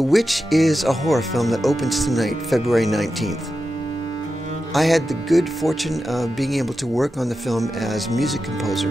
The Witch is a horror film that opens tonight, February 19th. I had the good fortune of being able to work on the film as music composer,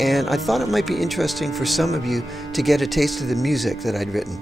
and I thought it might be interesting for some of you to get a taste of the music that I'd written.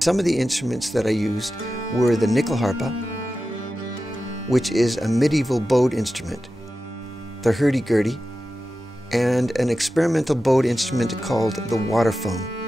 Some of the instruments that I used were the nyckelharpa, which is a medieval bowed instrument, the hurdy-gurdy, and an experimental bowed instrument called the waterphone.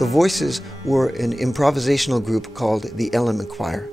The voices were an improvisational group called the Element Choir.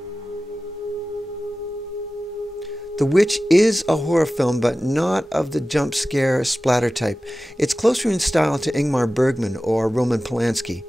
The Witch is a horror film, but not of the jump scare splatter type. It's closer in style to Ingmar Bergman or Roman Polanski.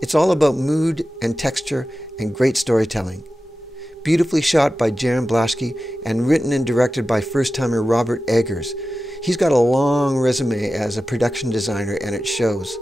It's all about mood and texture and great storytelling. Beautifully shot by Jarin Blaschke and written and directed by first-timer Robert Eggers. He's got a long resume as a production designer and it shows.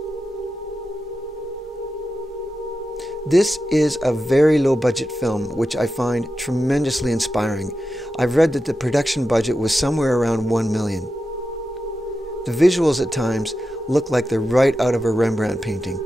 This is a very low budget film, which I find tremendously inspiring. I've read that the production budget was somewhere around 1 million. The visuals at times look like they're right out of a Rembrandt painting.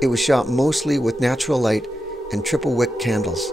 It was shot mostly with natural light and triple wick candles.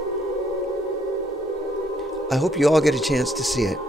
I hope you all get a chance to see it.